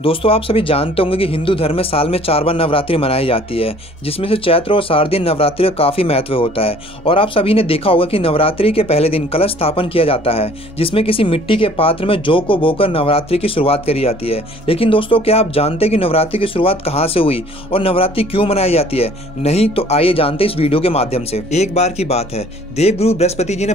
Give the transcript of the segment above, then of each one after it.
दोस्तों, आप सभी जानते होंगे कि हिंदू धर्म में साल में चार बार नवरात्रि मनाई जाती है, जिसमें से चैत्र और शारदीय नवरात्रि का काफ़ी महत्व होता है। और आप सभी ने देखा होगा कि नवरात्रि के पहले दिन कलश स्थापन किया जाता है, जिसमें किसी मिट्टी के पात्र में जौ को बोकर नवरात्रि की शुरुआत करी जाती है। लेकिन दोस्तों, क्या आप जानते हैं कि नवरात्रि की शुरुआत कहाँ से हुई और नवरात्रि क्यों मनाई जाती है? नहीं तो आइए जानते इस वीडियो के माध्यम से। एक बार की बात है, देवगुरु बृहस्पति जी ने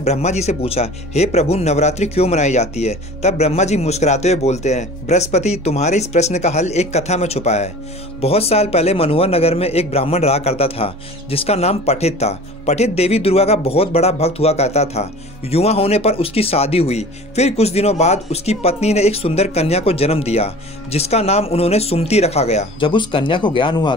ब्रह्मा जी से पूछा, हे प्रभु, नवरात्रि क्यों मनाई जाती है? तब ब्रह्मा जी मुस्कुराते हुए बोलते हैं, बृहस्पति, तुम्हारे प्रश्न का हल एक कथा में छुपा है। बहुत साल पहले मनोहर नगर में एक ब्राह्मण रहा करता था, जिसका नाम पठित था। पठित देवी दुर्गा का बहुत बड़ा भक्त हुआ करता था। युवा होने पर उसकी शादी हुई। फिर कुछ दिनों बाद उसकी पत्नी ने एक सुंदर कन्या को जन्म दिया, जिसका नाम उन्होंने सुमति रखा गया। जब उस कन्या को ज्ञान हुआ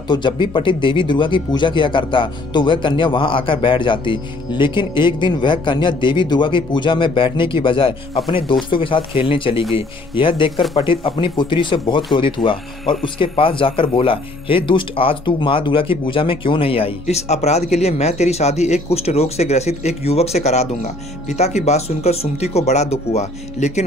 तो जब भी पठित देवी दुर्गा की पूजा किया करता तो वह कन्या वहाँ आकर बैठ जाती। लेकिन एक दिन वह कन्या देवी दुर्गा की पूजा में बैठने की बजाय अपने दोस्तों के साथ खेलने चली गई। यह देखकर पठित अपनी पुत्री से बहुत क्रोधित हुआ और उसके पास जाकर बोला, हे hey दुष्ट, आज तू माँ दुर्गा की पूजा में क्यों नहीं आई? इस अपराध के लिए मैं तेरी शादी एक कुष्ठ रोग से ग्रसित एक युवक से करा दूँगा। पिता की बात सुनकर सुमति को बड़ा दुख हुआ, लेकिन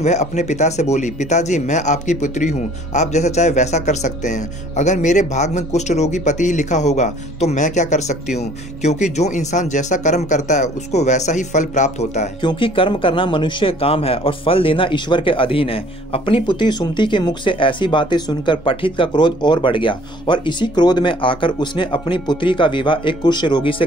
वह अपने पिता से बोली, पिताजी, मैं आपकी पुत्री हूँ, आप जैसा चाहे वैसा कर सकते हैं। अगर मेरे भाग में कुष्ठ रोगी पति ही लिखा होगा तो मैं क्या कर सकती हूँ? क्योंकि जो इंसान जैसा कर्म करता है, उसको वैसा ही फल प्राप्त होता है। क्योंकि कर्म करना मनुष्य काम है और फल देना ईश्वर के अधीन है। अपनी पुत्री सुमति के मुख से ऐसी बातें सुनकर पठित का क्रोध और बढ़ गया और इसी क्रोध में आकर उसने अपनी पुत्री का विवाह एक कुष्ठ रोगी से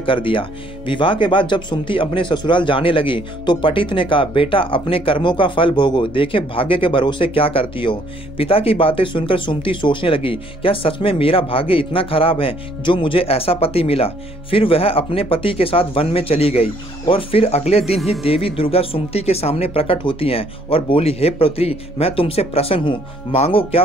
कर दिया। विवाह के बाद जब सुमति अपने ससुराल जाने लगी तो पठित ने कहा, बेटा, अपने कर्मों का फल भोगो, देखे भाग्य के भरोसे क्या करती हो? पिता की बातें सुनकर सुमति सोचने लगी, क्या सच में मेरा भाग्य इतना खराब है जो मुझे ऐसा पति मिला? फिर वह अपने पति के साथ वन में चली गई और फिर अगले दिन ही देवी दुर्गा सुमति के सामने प्रकट होती हैं और बोली, हे पुत्री, मैं तुमसे प्रसन्न हूँ। मांगो क्या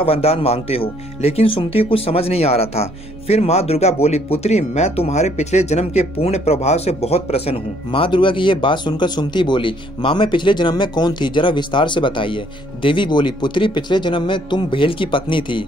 वरदान मांगते हो लेकिन सुमति कुछ समझ नहीं आ रहा था। फिर माँ दुर्गा बोली, पुत्री, मैं तुम्हारे पिछले जन्म के पूर्ण प्रभाव से बहुत प्रसन्न हूँ। माँ दुर्गा की ये बात सुनकर सुमति बोली, माँ, मैं पिछले जन्म में कौन थी? जरा विस्तार से बताइए। देवी बोली, पुत्री, पिछले जन्म में तुम भेल की पत्नी थी।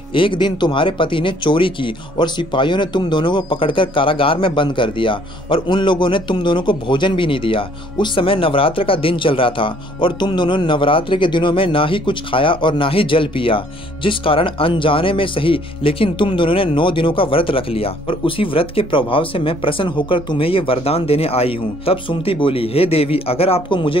एक दिन तुम्हारे पति ने चोरी की और सिपाहियों ने तुम दोनों को पकड़कर कारागार में बंद कर दिया और उन लोगों ने तुम दोनों को भोजन भी नहीं दिया। उस समय नवरात्र का दिन चल रहा था और तुम दोनों नवरात्र के दिनों में ना ही कुछ खाया और ना ही जल पिया, जिस कारण अनजाने में सही, लेकिन तुम दोनों ने नौ दिनों का व्रत रख लिया। और उसी व्रत के प्रभाव से मैं प्रसन्न होकर तुम्हें ये वरदान देने आई हूँ। तब सुमति बोली, हे देवी, अगर आपको मुझे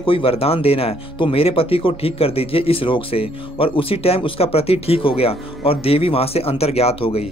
कोई वरदान देना है तो मेरे पति को ठीक कर दीजिए इस रोग से। और उसी टाइम उसका पति ठीक हो गया और देवी वहाँ से अंतर्ज्ञात हो गई।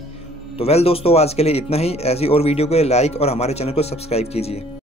तो वेल दोस्तों, आज के लिए इतना ही। ऐसी और वीडियो को लाइक और हमारे चैनल को सब्सक्राइब कीजिए।